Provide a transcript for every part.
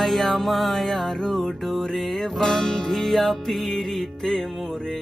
গায়া মায়ারো ডোরে বান্ধিয়া পিরিতে মোরে।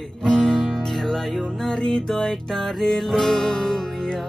খেলায়ও না হৃদয়টারে লইয়া।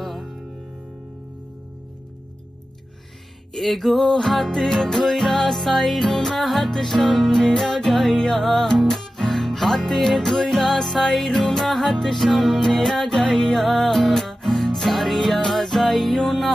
এগো হাতে ধইরা সাইরো না হাত সামনে আগাইয়া। হাতে ধইরা সাইরো না হাত সামনে আগাইয়া। সারিয়া যাইও না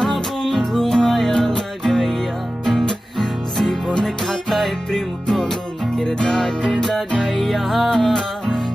প্রেম কলঙ্কের দাগ দাগাইয়া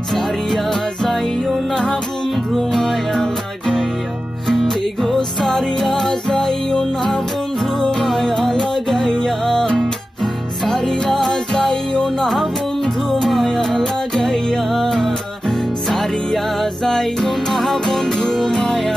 সারিয়া যাইও না বন্ধু মায়া লাগাইয়া। গো সারিয়া যাইও না বন্ধু মায়া লাগাইয়া। সারিয়া যাইও না বন্ধু মায়া লাগাইয়া। সারিয়া যাইও না বন্ধু মায়া